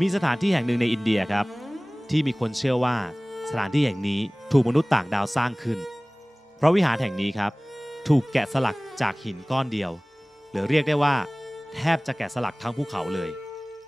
มีสถานที่แห่งหนึ่งในอินเดียครับ ที่มีคนเชื่อว่าสถานที่แห่งนี้ถูกมนุษย์ต่างดาวสร้างขึ้น เพราะวิหารแห่งนี้ครับ ถูกแกะสลักจากหินก้อนเดียว หรือเรียกได้ว่า แทบจะแกะสลักทั้งภูเขาเลย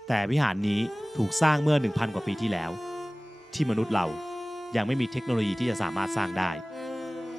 แต่วิหารนี้ถูกสร้างเมื่อ 1,000 กว่าปีที่แล้ว ที่มนุษย์เรายังไม่มีเทคโนโลยีที่จะสามารถสร้างได้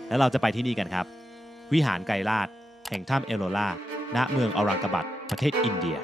แล้วเราจะไปที่นี่กันครับ วิหารไกรลาดแห่งถ้ำเอโลลาณเมืองออรังกบัตประเทศอินเดีย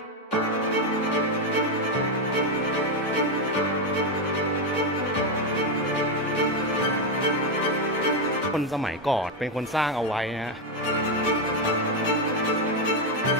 คนสมัยก่อนเป็นคนสร้างเอาไว้นะฮะ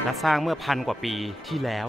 และสร้างเมื่อพันกว่าปีที่แล้ว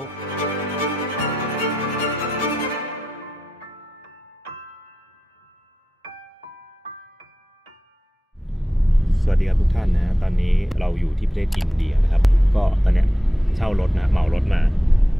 สวัสดีครับทุกท่านนะตอนนี้เราอยู่ที่ประเทศอินเดียนะครับ ก็ตอนเนี้ยเช่ารถนะเหมารถมา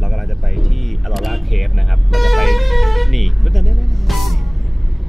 เรากำลังจะไปที่อลอร่าเคฟนะครับ เราจะไปนี่ก็ตอนนี้นะ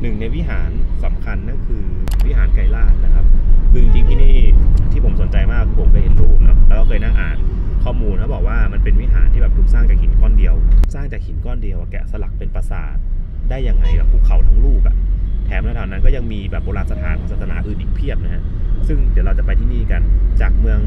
หนึ่งในวิหารสำคัญนั่นคือวิหารไกรลาดนะครับคือจริงๆที่นี่ที่ผมสนใจมากผมเคยเห็นรูปเนาะแล้วก็เคยนั่งอ่านข้อมูลเขาบอกว่ามันเป็นวิหารที่แบบถูกสร้างจากหินก้อนเดียว สร้างจากหินก้อนเดียวแกะสลักเป็นปราสาทได้ยังไงแบบภูเขาทั้งลูกอะแถมแถวนั้นก็ยังมีแบบโบราณสถานของศาสนาอื่นอีกเพียบนะฮะซึ่งเดี๋ยวเราจะไปที่นี่กันจากเมือง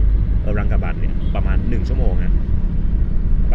เออรังกาบัตเนี่ยประมาณ 1 ชั่วโมงนะไป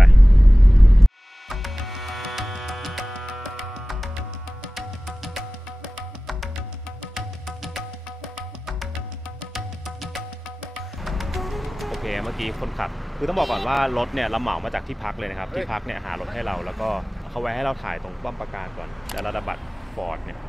คนขับคือต้องบอกก่อนว่ารถเนี่ยเราเหมามาจากที่พักเลยนะครับ ที่พักเนี่ยหารถให้เราแล้วก็เขาไว้ให้เราถ่ายตรงป้อมปราการก่อนแต่ดอลาตาบัด Fort เนี่ย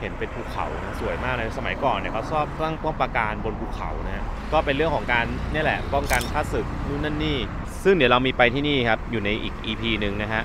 เห็นเป็นภูเขานะสวยมากเลยสมัยก่อนเนี่ยเขาชอบสร้างป้อมปราการบนภูเขานะฮะก็เป็นเรื่องของการเนี่ยแหละป้องกันข้าศึกนู่นนั่นนี่ ซึ่งเดี๋ยวเรามีไปที่นี่ครับอยู่ในอีก EP หนึ่งนะฮะ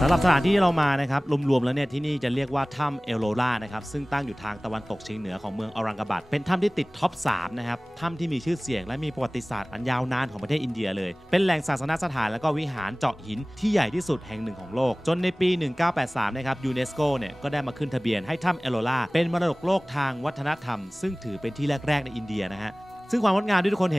สำหรับสถานที่ที่เรามานะครับรวมๆแล้วเนี่ยที่นี่จะเรียกว่าถ้ำเอลโลรานะครับซึ่งตั้งอยู่ทางตะวันตกเฉียงเหนือของเมืองอรังกาบัตเป็นถ้ำที่ติด top 3 นะครับถ้ำที่มีชื่อเสียงและมีประวัติศาสตร์อันยาวนานของประเทศอินเดียเลย เป็นแหล่งศาสนสถานและก็วิหารเจาะหินที่ใหญ่ที่สุดแห่งหนึ่งของโลก จนในปี 1983 นะครับยูเนสโกเนี่ยก็ได้มาขึ้นทะเบียนให้ถ้ำเอลโลราเป็นมรดกโลกทางวัฒนธรรม ซึ่งถือเป็นที่แรกๆในอินเดียนะฮะ ซึ่งความงดงามที่ทุกคนเ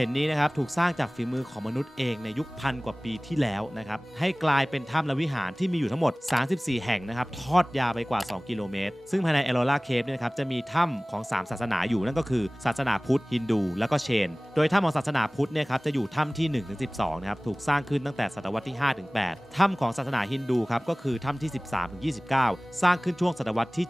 ห็นนี้นะครับถูกสร้างจากฝีมือของมนุษย์เองในยุคพันกว่าปีที่แล้วนะครับให้กลายเป็นถ้ำและวิหารที่มีอยู่ทั้งหมด 34 แห่งนะครับทอดยาวไปกว่า 2 กิโลเมตร ซึ่งภายในเอโลรา Cave เนี่ยนะครับจะมีถ้ำของ 3 ศาสนาอยู่นั่นก็คือ ศาสนาพุทธฮินดู แล้วก็เชน โดยถ้ำของศาสนาพุทธเนี่ยครับจะอยู่ถ้ำที่ 1 ถึง 12 นะครับถูกสร้างขึ้นตั้งแต่ศตวรรษที่ 5 ถึง 8 ถ้ำของศาสนาฮินดูครับก็คือถ้ำที่ 13 ถึง 29 สร้างขึ้นช่วงศตวรรษที่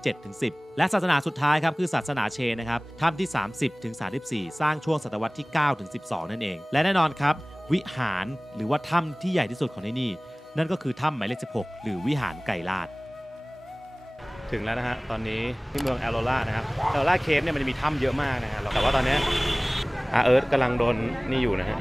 7 ถึง 10 และศาสนาสุดท้ายครับคือศาสนาเชนนะครับถ้ำที่ 30ถึง34 สร้างช่วงศตวรรษที่9ถึง12 นั่นเอง และแน่นอนครับ วิหารหรือว่าถ้ำที่ใหญ่ที่สุดของที่นี่ นั่นก็คือถ้ำหมายเลข16 หรือวิหารไกรลาศ ถึงแล้วนะฮะตอนนี้ที่เมืองแอลโลรานะครับแอลโลรา Cave เนี่ยมันจะมีถ้ำเยอะมากนะฮะแต่ว่าตอนเนี้ยอาเอิร์ธกำลังโดนนี่อยู่นะฮะ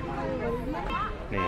นี่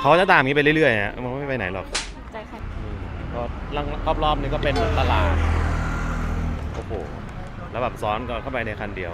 เขาจะตามอย่างนี้ไปเรื่อยๆฮะมันไม่ไปไหนหรอกใจค่ะอืมก็รอบๆนี้ก็เป็นเหมือนตลาด โอ้โห แล้วแบบซ้อนกันเข้าไปในคันเดียว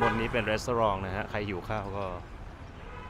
บนนี้เป็นร้านนะฮะ ใครหิวข้าวก็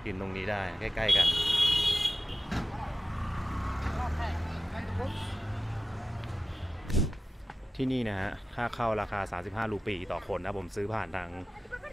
กินตรงนี้ได้ใกล้ ๆ กัน ที่นี่นะฮะ ค่าเข้าราคา 35 รูปีต่อคนนะ ผมซื้อผ่านทาง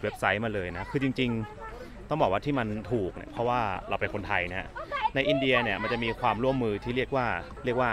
เว็บไซต์มาเลยนะ คือจริง ๆ ต้องบอกว่าที่มันถูกเนี่ย เพราะว่าเราเป็นคนไทยนะฮะ ในอินเดียเนี่ย มันจะมีความร่วมมือที่เรียกว่า เรียกว่า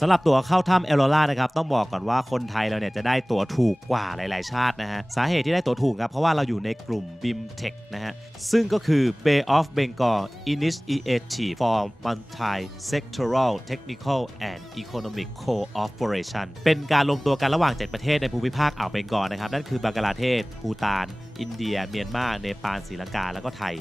สำหรับตั๋วเข้าถ้ำเอลโลรานะครับต้องบอกก่อนว่าคนไทยเราเนี่ยจะได้ตั๋วถูกกว่าหลาย ๆ ชาตินะฮะสาเหตุที่ได้ตั๋วถูกครับเพราะว่าเราอยู่ในกลุ่ม BIMTech นะฮะซึ่งก็คือ Bay of Bengal Initiative for Multi Sectoral Technical and Economic Cooperation เป็นการรวมตัวกันระหว่าง 7 ประเทศในภูมิภาคอ่าวเบงกอลนะครับนั่นคือบังกลาเทศ ภูตาน อินเดีย เมียนมา เนปาลศรีลังกา แล้วก็ไทย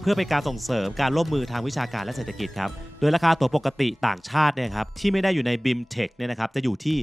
เพื่อเป็นการส่งเสริมการร่วมมือทางวิชาการและเศรษฐกิจครับ โดยราคาตั๋วปกติต่างชาติเนี่ยครับที่ไม่ได้อยู่ใน BIMTech เนี่ยนะครับจะอยู่ที่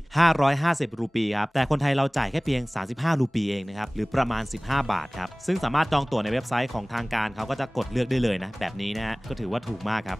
550 รูปีครับ แต่คนไทยเราจ่ายแค่เพียง 35 รูปีเองนะครับ หรือประมาณ 15 บาทครับ ซึ่งสามารถจองตั๋วในเว็บไซต์ของทางการเขาก็จะกดเลือกได้เลยนะแบบนี้นะฮะก็ถือว่าถูกมากครับ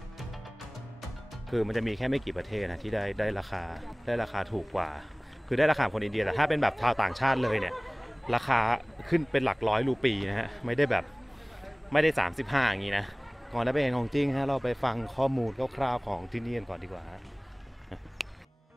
คือมันจะมีแค่ไม่กี่ประเทศนะที่ได้ได้ราคาได้ราคาถูกกว่า คือได้ราคาคนอินเดียแต่ถ้าเป็นแบบชาวต่างชาติเลยเนี่ย ราคาขึ้นเป็นหลักร้อยรูปีนะฮะไม่ได้แบบไม่ได้ 35 อย่างนี้นะ ก่อนจะไปเห็นของจริงฮะเราไปฟังข้อมูลคร่าวๆของที่นี่กันก่อนดีกว่าฮะ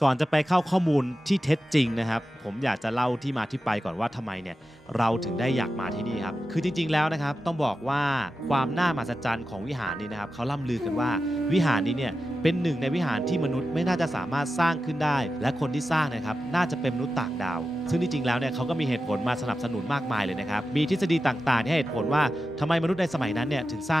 ก่อนจะไปเข้าข้อมูลที่เท็จจริงนะครับ ผมอยากจะเล่าที่มาที่ไปก่อนว่าทำไมเนี่ยเราถึงได้อยากมาที่นี่ครับ คือจริงๆแล้วนะครับ ต้องบอกว่าความน่ามหัศจรรย์ของวิหารนี้นะครับเขาล่ำลือกันว่าวิหารนี้เนี่ยเป็นหนึ่งในวิหารที่มนุษย์ไม่น่าจะสามารถสร้างขึ้นได้ และคนที่สร้างนะครับน่าจะเป็นมนุษย์ต่างดาว ซึ่งจริงแล้วเนี่ยเขาก็มีเหตุผลมาสนับสนุนมากมายเลยนะครับมีทฤษฎีต่างๆที่ให้เหตุผลว่าทำไมมนุษย์ในสมัยนั้นเนี่ยถึงสร้า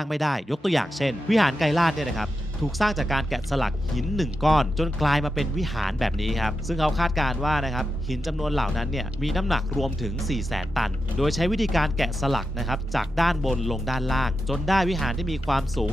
งไม่ได้ยกตัวอย่างเช่น วิหารไกรลาดเนี่ยนะครับ ถูกสร้างจากการแกะสลักหินหนึ่งก้อน จนกลายมาเป็นวิหารแบบนี้ครับ ซึ่งเขาคาดการณ์ว่านะครับหินจำนวนเหล่านั้นเนี่ยมีน้ำหนักรวมถึง 4 0 0แสนตัน โดยใช้วิธีการแกะสลักนะครับจากด้านบนลงด้านล่าง จนได้วิหารที่มีความสูง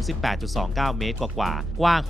18.29 เมตรกว่ากว้าง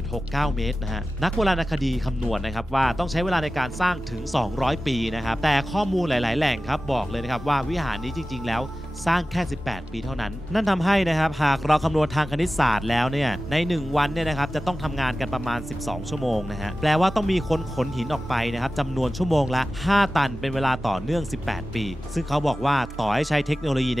60.69 เมตรนะฮะนักโบราณคดีคำนวณนะครับว่าต้องใช้เวลาในการสร้างถึง 200 ปีนะครับแต่ข้อมูลหลาย ๆ แหล่งครับบอกเลยนะครับว่าวิหารนี้จริง ๆ แล้ว สร้างแค่ 18 ปีเท่านั้น นั่นทำให้นะครับหากเราคำนวณทางคณิตศาสตร์แล้วเนี่ยใน 1 วันเนี่ยนะครับจะต้องทำงานกันประมาณ 12 ชั่วโมงนะฮะแปลว่าต้องมีคนขนหินออกไปนะครับจำนวนชั่วโมงละ 5 ตันเป็นเวลาต่อเนื่อง 18 ปี ซึ่งเขาบอกว่าต่อให้ใช้เทคโนโลยีใ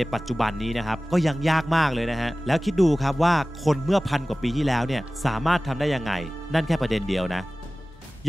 นปัจจุบันนี้นะครับก็ยังยากมากเลยนะฮะแล้วคิดดูครับว่าคนเมื่อพันกว่าปีที่แล้วเนี่ยสามารถทำได้ยังไง นั่นแค่ประเด็นเดียวนะ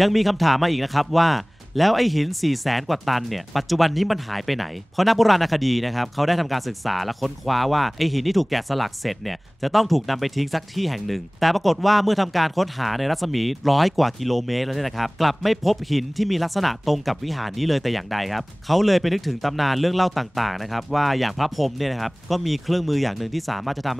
ยังมีคำถามมาอีกนะครับว่า แล้วไอหิน 4 0 0แสนกว่าตันเนี่ยปัจจุบันนี้มันหายไปไหน เพราะนักโบราณคดีนะครับเขาได้ทำการศึกษาและค้นคว้าว่าไอหินที่ถูกแกะสลักเสร็จเนี่ยจะต้องถูกนำไปทิ้งสักที่แห่งหนึ่ง แต่ปรากฏว่าเมื่อทำการค้นหาในรัศมีร้อยกว่ากิโลเมตรแล้วเนี่ยนะครับกลับไม่พบหินที่มีลักษณะตรงกับวิหารนี้เลยแต่อย่างใดครับเขาเลยไปนึกถึงตำนานเรื่องเล่าต่างๆนะครับว่าอย่างพระพรหมเนี่ยนะครับก็มีเครื่องมืออย่างหนึ่งที่สามารถจะทำใ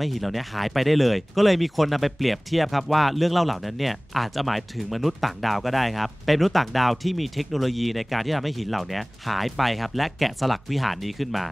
ห้หินเหล่านี้หายไปได้เลย ก็เลยมีคนนำไปเปรียบเทียบครับว่าเรื่องเล่าเหล่านั้นเนี่ยอาจจะหมายถึงมนุษย์ต่างดาวก็ได้ครับเป็นมนุษย์ต่างดาวที่มีเทคโนโลโลยีในการที่ทำให้หินเหล่านี้หายไปครับ และแกะสลักวิหารนี้ขึ้นมา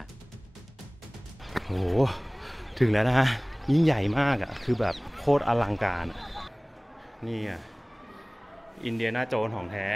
โอ้โหถึงแล้วนะฮะ ยิ่งใหญ่มากอะ่ะ คือแบบโคตรอลังการอะนี่อะ อินเดียนาโจนของแท้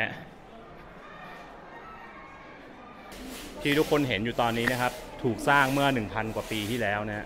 ที่ทุกคนเห็นอยู่ตอนนี้นะครับ ถูกสร้างเมื่อ 1,000 กว่าปีที่แล้วนะฮะ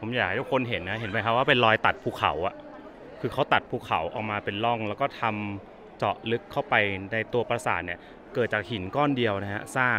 ผมอยากให้ทุกคนเห็นนะ เห็นไหมครับว่าเป็นรอยตัดภูเขาอะคือเขาตัดภูเขาออกมาเป็นร่อง แล้วก็ทำเจาะลึกเข้าไปในตัวปราสาทเนี่ย เกิดจากหินก้อนเดียวนะฮะสร้าง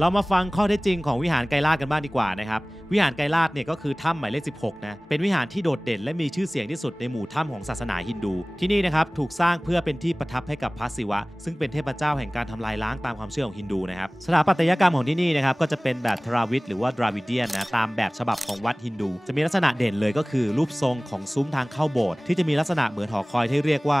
เรามาฟังข้อเท็จจริงของวิหารไกรลาดกันบ้างดีกว่านะครับ วิหารไกรลาดเนี่ยก็คือถ้ำหมายเลข 16 นะ เป็นวิหารที่โดดเด่นและมีชื่อเสียงที่สุดในหมู่ถ้ำของศาสนาฮินดู ที่นี่นะครับถูกสร้างเพื่อเป็นที่ประทับให้กับพระศิวะ ซึ่งเป็นเทพเจ้าแห่งการทำลายล้างตามความเชื่อของฮินดูนะครับ สถาปัตยกรรมของที่นี่นะครับก็จะเป็นแบบทราวิดหรือว่าดราวิเดียนนะตามแบบฉบับของวัดฮินดู จะมีลักษณะเด่นเลยก็คือรูปทรงของซุ้มทางเข้าโบสถ์ที่จะมีลักษณะเหมือนหอคอยที่เรียกว่า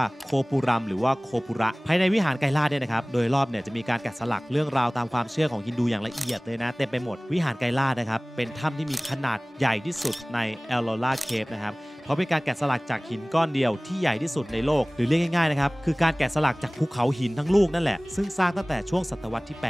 โคปุรัมหรือว่าโคปุระภายในวิหารไกรลาดเนี่ยนะครับโดยรอบเนี่ยจะมีการแกะสลักเรื่องราวตามความเชื่อของฮินดููอย่างละเอียดเลยนะ เต็มไปหมดวิหารไกรลานะครับ เป็นถ้ำที่มีขนาดใหญ่ที่สุดในเอลโลลาเคฟนะครับเพราะเป็นการแกะสลักจากหินก้อนเดียวที่ใหญ่ที่สุดในโลก หรือเรียกง่ายๆนะครับคือการแกะสลักจากภูเขาหินทั้งลูกนั่นแหละซึ่งสร้างตั้งแต่ช่วงศตวรรษที่ 8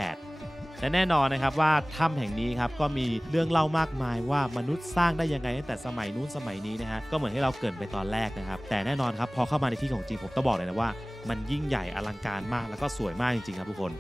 และแน่นอนนะครับว่าถ้ำแห่งนี้ครับก็มีเรื่องเล่ามากมายว่ามนุษย์สร้างได้ยังไงตั้งแต่สมัยนู้นสมัยนี้นะฮะก็เหมือนที่เราเกรินไปตอนแรกนะครับ แต่แน่นอนครับพอเข้ามาในที่ของจริงผมต้องบอกเลยนะว่า มันยิ่งใหญ่อลังการมากแล้วก็สวยมากจริงๆครับทุกคน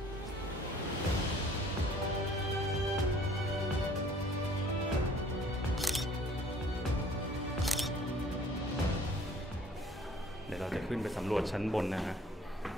ำรวจชั้นบนนะฮะ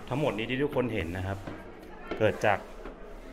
ทั้งหมดนี้ที่ทุกคนเห็นนะครับ เกิดจาก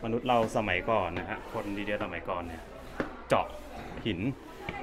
มนุษย์เราสมัยก่อนนะฮะคนดีเดียสมัยก่อนเนี่ยเจาะหิน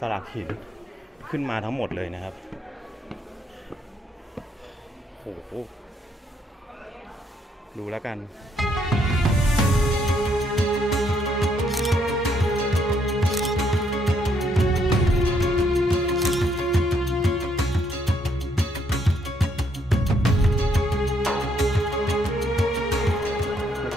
สลักหินขึ้นมาทั้งหมดเลยนะครับโอ้โหดูแล้วกัน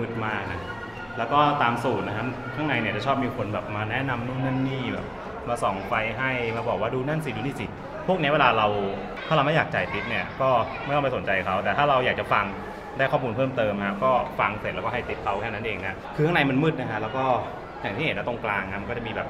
มืดมากนะแล้วก็ตามสูตรนะครับข้างในเนี่ยจะชอบมีคนแบบมาแนะนำนู่นนั่นนี่แบบมาส่องไฟให้มาบอกว่าดูนั่นสิดูนี่สิพวกเนี้ยเวลาเราถ้าเราไม่อยากจ่ายติปเนี่ยก็ไม่ต้องไปสนใจเขา แต่ถ้าเราอยากจะฟังได้ข้อมูลเพิ่มเติมนะครับก็ฟังเสร็จแล้วก็ให้ติปเขาแค่นั้นเองนะคือข้างในมันมืดนะฮะแล้วก็อย่างที่เห็นนะตรงกลางนะมันก็จะมีแบบ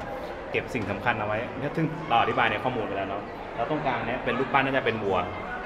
เก็บสิ่งสำคัญเอาไว้เนี่ยซึ่งเราอธิบายในข้อมูลไปแล้วเนาะแล้วตรงกลางเนี่ยเป็นรูปปั้นน่าจะเป็นวัว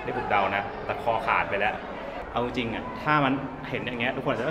ได้ผูกเดานะแต่คอขาดไปแล้ว เอาจริงอะถ้ามันเห็นอย่างเงี้ยทุกคนจะ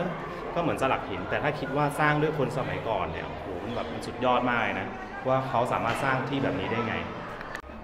ก็เหมือนสลักหิน แต่ถ้าคิดว่าสร้างด้วยคนสมัยก่อนเนี่ยโหมันแบบมันสุดยอดมากเลยนะว่าเขาสามารถสร้างที่แบบนี้ได้ไง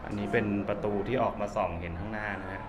อันนี้เป็นประตูที่ออกมาส่องเห็นข้างหน้านะฮะ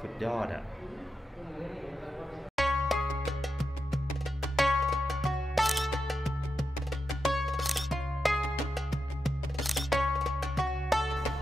สุดยอดอะ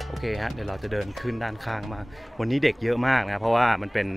โอเคฮะเดี๋ยวเราจะเดินขึ้นด้านข้างมา วันนี้เด็กเยอะมากนะ เพราะว่ามันเป็น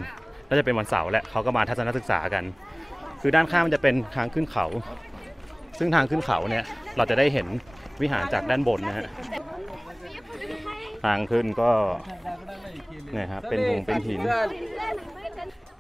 น่าจะเป็นวันเสาร์แหละเขาก็มาทัศนศึกษากัน คือด้านข้างมันจะเป็นทางขึ้นเขา ซึ่งทางขึ้นเขาเนี่ยเราจะได้เห็นวิหารจากด้านบนนะฮะทางขึ้นก็เนี่ยครับเป็นหงเป็นหิน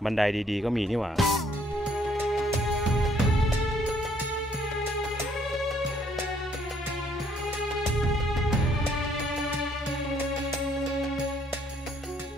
บันไดดีๆ ก็มีนี่หว่า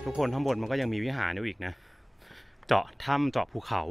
ทุกคนข้างบนมันก็ยังมีวิหารอยู่อีกนะ เจาะถ้ำเจาะภูเขา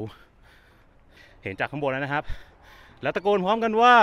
เห็นจากข้างบนแล้วนะครับ แล้วตะโกนพร้อมกันว่า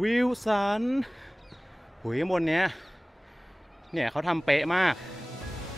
วิวสันหุยบนเนี้ยเนี่ยเขาทำเป๊ะมาก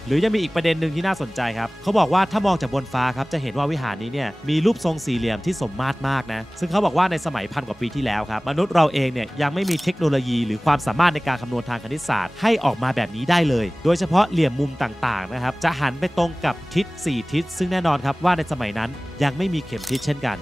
หรือยังมีอีกประเด็นหนึ่งที่น่าสนใจครับเขาบอกว่าถ้ามองจากบนฟ้าครับจะเห็นว่าวิหารนี้เนี่ยมีรูปทรงสี่เหลี่ยมที่สมมาตรมากนะซึ่งเขาบอกว่าในสมัยพันกว่าปีที่แล้วครับมนุษย์เราเองเนี่ยยังไม่มีเทคโนโลยี หรือความสามารถในการคำนวณทางคณิตศาสตร์ให้ออกมาแบบนี้ได้เลย โดยเฉพาะเหลี่ยมมุมต่างๆนะครับจะหันไปตรงกับทิศ 4 ทิศ ซึ่งแน่นอนครับว่าในสมัยนั้นยังไม่มีเข็มทิศเช่นกัน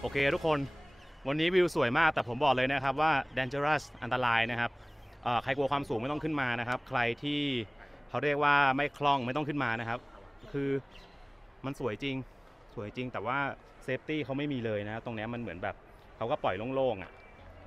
โอเคทุกคน วันนี้วิวสวยมากแต่ผมบอกเลยนะครับว่า dangerous อันตรายนะครับใครกลัวความสูงไม่ต้องขึ้นมานะครับ ใครที่เขาเรียกว่าไม่คล่องไม่ต้องขึ้นมานะครับ คือมันสวยจริงสวยจริงแต่ว่าเซฟตี้เขาไม่มีเลยนะตรงเนี้ยมันเหมือนแบบเขาก็ปล่อยโล่งๆอะ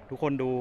ทุกคนดู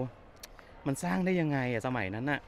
มันสร้างได้ยังไงอะสมัยนั้นน่ะ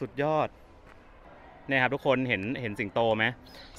สุดยอดเนี่ยครับทุกคนเห็นเห็นสิงโตไหม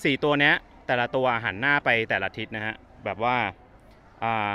สี่ตัวเนี้ยแต่ละตัวหันหน้าไปแต่ละทิศนะฮะแบบว่าอ่า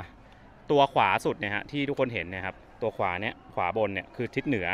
ตัวขวาสุดเนี่ยฮะที่ทุกคนเห็นนะครับตัวขวาเนี่ยขวาบนเนี่ยคือทิศเหนือ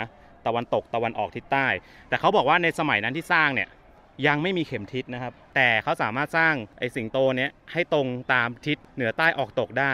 ตะวันตกตะวันออกทิศใต้ แต่เขาบอกว่าในสมัยนั้นที่สร้างเนี่ยยังไม่มีเข็มทิศนะครับ แต่เขาสามารถสร้างไอ้สิงโตเนี้ยให้ตรงตามทิศเหนือใต้ออกตกได้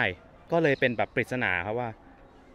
ก็เลยเป็นแบบปริศนาครับว่า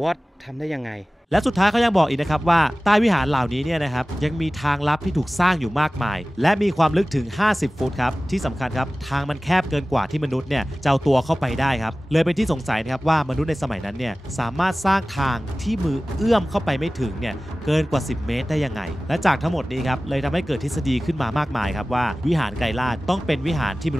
วอดทำได้ยังไง และสุดท้ายเขายังบอกอีกนะครับว่าใต้วิหารเหล่านี้เนี่ยนะครับยังมีทางลับที่ถูกสร้างอยู่มากมาย และมีความลึกถึง 50 ฟุตครับที่สำคัญครับทางมันแคบเกินกว่าที่มนุษย์เนี่ยจะเอาตัวเข้าไปได้ครับเลยเป็นที่สงสัยนะครับว่ามนุษย์ในสมัยนั้นเนี่ยสามารถสร้างทางที่มือเอื้อมเข้าไปไม่ถึงเนี่ยเกินกว่า 10 เมตรได้ยังไง และจากทั้งหมดนี้ครับเลยทำให้เกิดทฤษฎีขึ้นมามากมายครับว่าวิหารไกรลาดต้องเป็นวิหารที่ม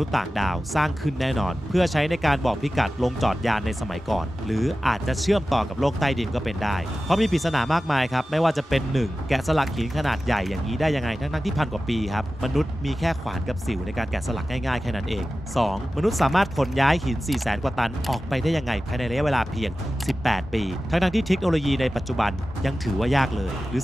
นุษย์ต่างดาว สร้างขึ้นแน่นอน เพื่อใช้ในการบอกพิกัดลงจอดยานในสมัยก่อน หรืออาจจะเชื่อมต่อกับโลกใต้ดินก็เป็นได้เพราะมีปริศนามากมายครับ ไม่ว่าจะเป็น 1 แกะสลักหินขนาดใหญ่อย่างนี้ได้ยังไง ทั้งๆที่พันกว่าปีครับ มนุษย์มีแค่ขวานกับสิวในการแกะสลักง่ายๆแค่นั้นเอง 2 มนุษย์สามารถขนย้ายหิน 4 0 0แสนกว่าตันออกไปได้ยังไงภายในระยะเวลาเพียง 18 ปี ทั้งๆที่เทคโนโลยีในปัจจุบันยังถือว่ายากเลย หรือ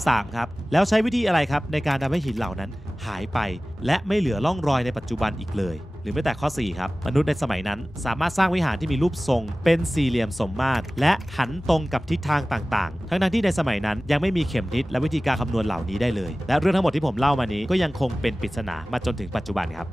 3 ครับ แล้วใช้วิธีอะไรครับในการทำให้หินเหล่านั้นหายไป และไม่เหลือร่องรอยในปัจจุบันอีกเลย รือแม้แต่ข้อ 4 ครับ มนุษย์ในสมัยนั้น สามารถสร้างวิหารที่มีรูปทรง เป็นสี่เหลี่ยมสมมาตร และหันตรงกับทิศทางต่างๆ ทั้งๆที่ในสมัยนั้นยังไม่มีเข็มทิศและวิธีการคำนวณเหล่านี้ได้เลย และเรื่องทั้งหมดที่ผมเล่ามานี้ก็ยังคงเป็นปริศนามาจนถึงปัจจุบันครับ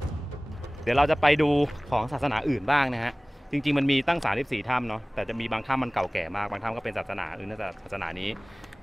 เดี๋ยวเราจะไปดูของศาสนาอื่นบ้างนะฮะจริงๆมันมีตั้ง 34 ถ้ำเนาะแต่จะมีบางถ้ำมันเก่าแก่มาก บางถ้ำก็เป็นศาสนาอื่นนะแต่ศาสนานี้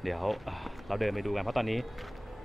เดี๋ยวเอ่อเราเดินไปดูกันเพราะตอนนี้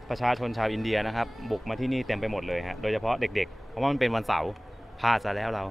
ประชาชนชาวอินเดียนะครับบุกมาที่นี่เต็มไปหมดเลยฮะโดยเฉพาะเด็กๆ เพราะว่ามันเป็นวันเสาร์ พลาดซะแล้วเรา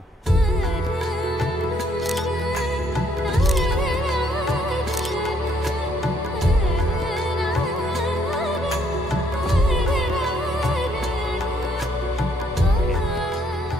เ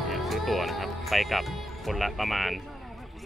นี่ยซื้อตั๋วนะครับ ไปกับคนละประมาณ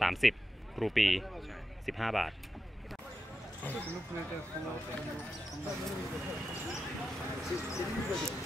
30 รูปี 15 บาทโอ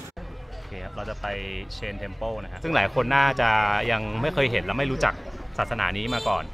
เคครับ เราจะไปเชนเทม p l e นะครับซึ่งหลายคนน่าจะยังไม่เคยเห็นและไม่รู้จักศาสนานี้มาก่อน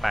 ไป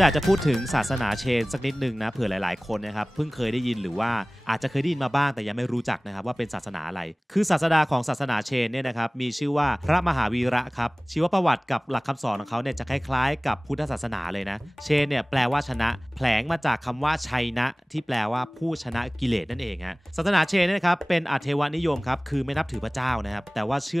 อยากจะพูดถึงศาสนาเชนสักนิดหนึ่งนะเผื่อหลาย ๆ คนนะครับเพิ่งเคยได้ยินหรือว่าอาจจะเคยได้ยินมาบ้างแต่ยังไม่รู้จักนะครับว่าเป็นศาสนาอะไร คือศาสดาของศาสนาเชนเนี่ยนะครับมีชื่อว่าพระมหาวีระครับชีวประวัติกับหลักคำสอนของเขาเนี่ยจะคล้ายๆ กับพุทธศาสนาเลยนะ เชนเนี่ยแปลว่าชนะ แผลงมาจากคำว่าชัยนะ ที่แปลว่าผู้ชนะกิเลสนั่นเองฮะศาสนาเชนเนยนะครับเป็นอาเทวนิยมครับคือไม่นับถือพระเจ้านะครับแต่ว่าเชื่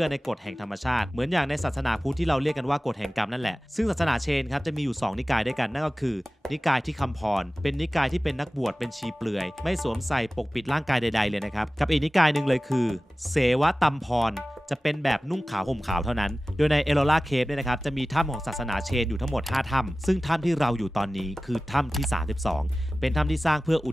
อในกฎแห่งธรรมชาติ เหมือนอย่างในศาสนาพุทธที่เราเรียกกันว่ากฎแห่งกรรมนั่นแหละซึ่งศาสนาเชนครับจะมีอยู่ 2 นิกายด้วยกันนั่นก็คือ นิกายที่คำพร เป็นนิกายที่เป็นนักบวชเป็นชีเปลือย ไม่สวมใส่ปกปิดร่างกายใด ๆ เลยนะครับ กับอีกนิกายหนึ่งเลยคือ เสวะตัมพรจะเป็นแบบนุ่งขาวห่มขาวเท่านั้น โดยในเอโ o ล่าเคฟเนี่ยนะครับ จะมีถ้ำของศาสนาเชนอยู่ทั้งหมด 5 ถ้ำ ซึ่งถ้ำที่เราอยู่ตอนนี้คือถ้ำที่ 32 เป็นถ้ำที่สร้างเพื่ออุ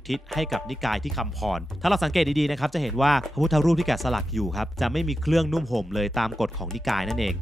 ทิศให้กับนิกายที่คำพร ถ้าเราสังเกตดีๆนะครับ จะเห็นว่าพระพุทธรูปที่แกะสลักอยู่ครับ จะไม่มีเครื่องนุ่มห่มเลยตามกฎของนิกายนั่นเอง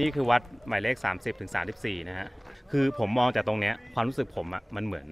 นี่คือวัดหมายเลข 30ถึง34 นะฮะ คือผมมองจากตรงเนี้ยความรู้สึกผมอะมันเหมือน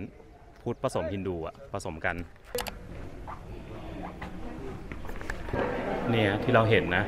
พุทธผสมฮินดูอะผสมกัน เนี่ยที่เราเห็นนะ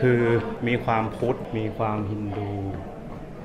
คือมีความพุทธ มีความฮินดู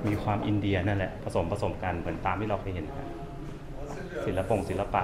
มีความอินเดียนั่นแหละผสมผสมกันเหมือนตามที่เราเคยเห็น ศิลปงศิลปะ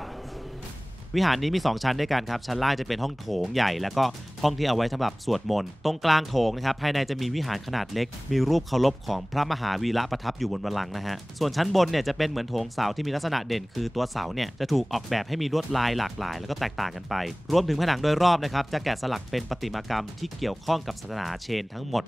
วิหารนี้มี 2 ชั้นด้วยกันครับ ชั้นล่างจะเป็นห้องโถงใหญ่ แล้วก็ห้องที่เอาไว้สำหรับสวดมนต์ตรงกลางโถงนะครับภายในจะมีวิหารขนาดเล็ก มีรูปเคารพของพระมหาวีระประทับอยู่บนบัลลังก์นะฮะส่วนชั้นบนเนี่ยจะเป็นเหมือนโถงเสาที่มีลักษณะเด่น คือตัวเสาเนี่ยจะถูกออกแบบให้มีลวดลายหลากหลาย แล้วก็แตกต่างกันไป รวมถึงผนังโดยรอบนะครับจะแกะสลักเป็นประติมากรรมที่เกี่ยวข้องกับศาสนาเชนทั้งหมด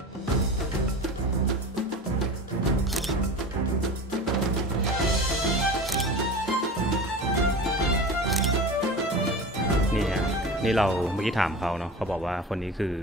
นี่เราเมื่อกี้ถามเขาเนาะเขาบอกว่าคนนี้คือ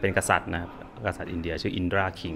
เป็นกษัตริย์นะครับกษัตริย์อินเดียชื่ออินดรา King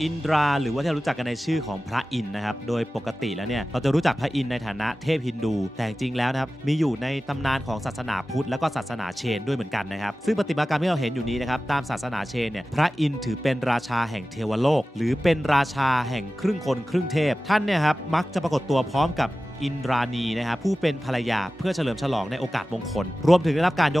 อินดราหรือว่าที่เรารู้จักกันในชื่อของพระอินนะครับ โดยปกติแล้วเนี่ยเราจะรู้จักพระอินในฐานะเทพฮินดู แต่จริงแล้วนะครับมีอยู่ในตำนานของศาสนาพุทธและก็ศาสนาเชนด้วยเหมือนกันนะครับ ซึ่งปฏิมากรรมที่เราเห็นอยู่นี้นะครับตามศาสนาเชนเนี่ยพระอินถือเป็นราชาแห่งเทวโลก หรือเป็นราชาแห่งครึ่งคนครึ่งเทพ ท่านเนี่ยครับมักจะปรากฏตัวพร้อมกับ อินรานีนะครับผู้เป็นภรรยาเพื่อเฉลิมฉลองในโอกาสมงคล รวมถึงได้รับการย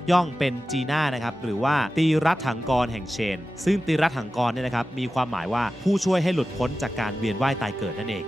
กย่องเป็นจีน่านะครับหรือว่าตีรัฐถังกรแห่งเชน ซึ่งตีรัฐถังกรเนี่ยนะครับมีความหมายว่าผู้ช่วยให้หลุดพ้นจากการเวียนว่ายตายเกิดนั่นเอง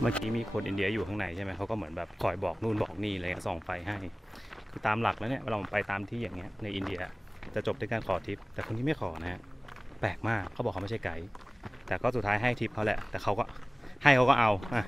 เมื่อกี้มีคนอินเดียอยู่ข้างในใช่ไหมเขาก็เหมือนแบบคอยบอกนู่นบอกนี่อะไรส่องไฟให้ คือตามหลักแล้วเนี่ยเราไปตามที่อย่างเงี้ยในอินเดียจะจบด้วยการขอทิป แต่คนนี้ไม่ขอนะฮะแปลกมากเขาบอกเขาไม่ใช่ไกด์แต่ก็สุดท้ายให้ทิปเขาแหละ แต่เขาก็ให้เขาก็เอาอะ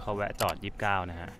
เขาแวะจอด 29 นะฮะ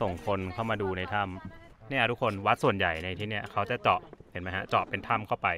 ส่งคนเข้ามาดูในถ้ำเนี่ยทุกคนวัดส่วนใหญ่ในที่เนี่ยเขาจะเจาะเห็นไหมฮะเจาะเป็นถ้ำเข้าไป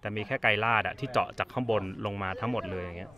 แต่มีแค่ไกรลาดอะที่เจาะจากข้างบนลงมาทั้งหมดเลยอย่างเงี้ย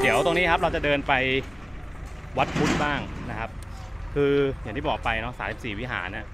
เดี๋ยวตรงนี้ครับเราจะเดินไปวัดพุทธบ้างนะครับ คืออย่างที่บอกไปเนาะ34วิหารเนี่ย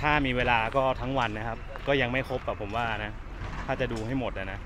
ถ้ามีเวลาก็ทั้งวันนะครับ ก็ยังไม่ครบแบบผมว่านะ ถ้าจะดูให้หมดนะ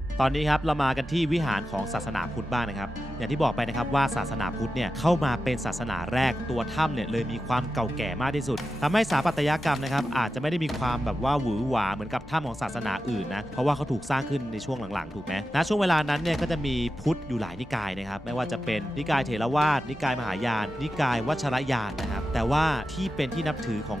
ตอนนี้ครับเรามากันที่วิหารของศาสนาพุทธบ้างนะครับ อย่างที่บอกไปนะครับว่าศาสนาพุทธเนี่ยเข้ามาเป็นศาสนาแรกตัวถ้ำเนี่ยเลยมีความเก่าแก่มากที่สุดทำให้สถาปัตยกรรมนะครับอาจจะไม่ได้มีความแบบว่าหวือหวาเหมือนกับถ้ำของศาสนาอื่นนะ เพราะว่าเขาถูกสร้างขึ้นในช่วงหลังๆ ถูกไหมณช่วงเวลานั้นเนี่ยก็จะมีพุทธอยู่หลายนิกายนะครับ ไม่ว่าจะเป็นนิกายเถรวาทนิกายมหายาน นิกายวัชรยานนะครับ แต่ว่าที่เป็นที่นับถือของ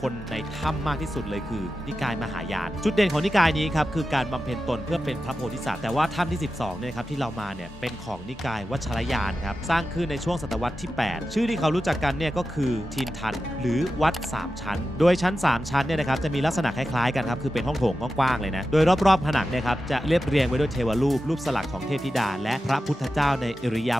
คนในถ้ำมากที่สุดเลยคือ นิกายมหายาน จุดเด่นของนิกายนี้ครับคือการบำเพ็ญตนเพื่อเป็นพระโพธิสัตว์แต่ว่าถ้ำที่ 12เนี่ยครับที่เรามาเนี่ยเป็นของนิกายวัชรยานครับสร้างขึ้นในช่วงศตวรรษที่ 8 ชื่อที่เขารู้จักกันเนี่ยก็คือทินทัน หรือวัด 3 ชั้น โดยชั้น 3 ชั้นเนี่ยนะครับจะมีลักษณะคล้ายๆกันครับคือเป็นห้องโถงกว้างๆเลยนะโดยรอบๆผนังเนี่ยครับจะเรียบเรียงไว้ด้วยเทวรูปรูปสลักของเทพธิดา และพระพุทธเจ้าในอิริยา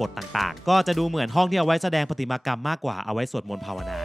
บถต่าง ๆ ก็จะดูเหมือนห้องที่เอาไว้แสดงประติมากรรมมากกว่าเอาไว้สวดมนต์ภาวนา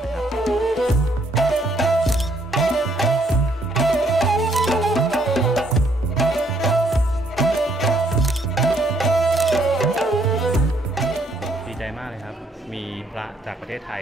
ระจากประเทศไทย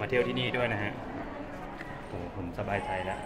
มาเที่ยวที่นี่ด้วยนะฮะโอ้ผมสบายใจแล้ว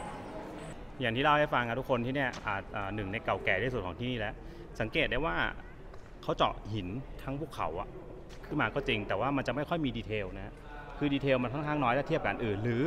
อย่างที่เล่าให้ฟังอะทุกคนที่เนี่ยอาจหนึ่งในเก่าแก่ที่สุดของที่นี่แล้ว สังเกตได้ว่าเขาเจาะหินทั้งภูเขาอะขึ้นมาก็จริง แต่ว่ามันจะไม่ค่อยมี detail นะคือ detail มันค่อนข้างน้อยถ้าเทียบกับอื่น หรือ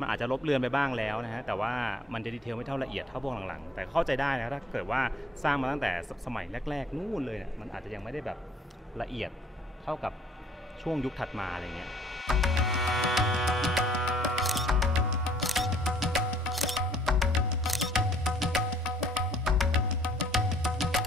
มันอาจจะลบเลือนไปบ้างแล้วนะฮะแต่ว่ามันจะ detail ไม่เท่าละเอียดเท่าพวกหลังๆ แต่เข้าใจได้นะถ้าเกิดว่าสร้างมาตั้งแต่สสมัยแรก ๆนู่นเลยเนี่ยมันอาจจะยังไม่ได้แบบละเอียดเท่ากับ ช่วงยุคถัดมาอะไรเงี้ย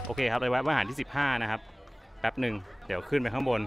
โอเคครับเลยแวะวิหารที่ 15 นะครับ แป๊บหนึ่งเดี๋ยวขึ้นไปข้างบน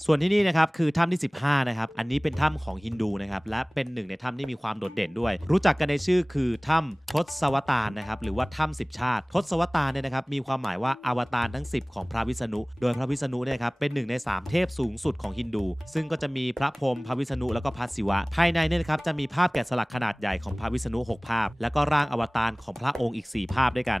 ส่วนที่นี่นะครับคือถ้ำที่ 15นะครับอันนี้เป็นถ้ำของฮินดูนะครับและเป็นหนึ่งในถ้ำที่มีความโดดเด่นด้วย รู้จักกันในชื่อคือถ้ำทศวตารนะครับหรือว่าถ้ำสิบชาติ ทศวตารเนี่ยนะครับมีความหมายว่าอวตารทั้ง 10 ของพระวิษณุ โดยพระวิษณุเนี่ยครับเป็นหนึ่งใน 3 เทพสูงสุดของฮินดู ซึ่งก็จะมีพระพรหมพระวิษณุแล้วก็พระศิวะ ภายในเนี่ยนะครับจะมีภาพแกะสลักขนาดใหญ่ของพระวิษณุหกภาพ แล้วก็ร่างอวตารของพระองค์อีก 4 ภาพด้วยกัน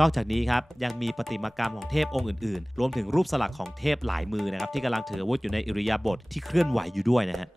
นอกจากนี้ครับยังมีประติมากรรมของเทพองค์อื่นๆ รวมถึงรูปสลักของเทพหลายมือนะครับที่กำลังถืออาวุธอยู่ในอิริยาบถที่เคลื่อนไหวอยู่ด้วยนะฮะ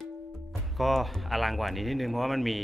ก็อลังกว่านี้นิดนึงเพราะว่ามันมี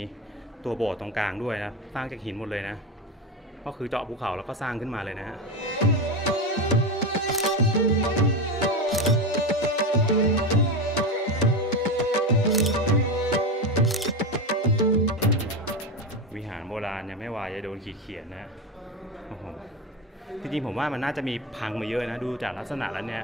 ตัวโบสถ์ตรงกลางด้วยนะสร้างจากหินหมดเลยนะ ก็คือเจาะภูเขาแล้วก็สร้างขึ้นมาเลยนะฮะวิหารโบราณยังไม่วายจะโดนขีดเขียนนะจริงๆผมว่ามันน่าจะมีพังมาเยอะนะ ดูจากลักษณะแล้วเนี่ย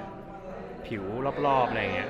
ผิวรอบๆอะไรเงี้ย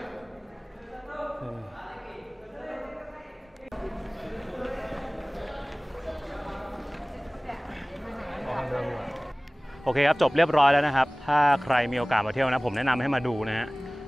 โอเคครับ จบเรียบร้อยแล้วนะครับ ถ้าใครมีโอกาสมาเที่ยวนะ ผมแนะนำให้มาดูนะฮะ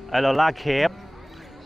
เอโรล่าเคฟ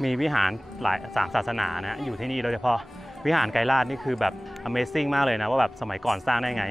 มีวิหารหลายสามศาสนานะ อยู่ที่นี่โดยเฉพาะวิหารไกรลาดนี่คือแบบ Amazing มากเลยนะว่าแบบสมัยก่อนสร้างได้ไง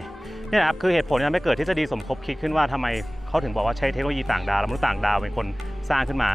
เนี่ยนะครับคือเหตุผลที่ทำให้เกิดทฤษฎีสมคบคิดขึ้นว่าทำไมเขาถึงบอกว่าใช้เทคโนโลยีต่างดาวมนุษย์ต่างดาวเป็นคนสร้างขึ้นมา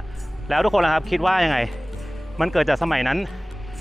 แล้วทุกคนนะครับคิดว่ายังไง มันเกิดจากสมัยนั้น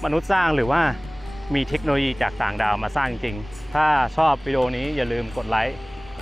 มนุษย์สร้างหรือว่ามีเทคโนโลยีจากต่างดาวมาสร้างจริงๆ ถ้าชอบวิดีโอนี้อย่าลืมกดไลค์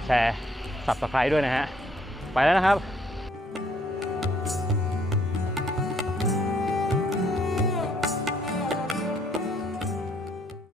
แชร์ Subscribe ด้วยนะฮะ ไปแล้วนะครับ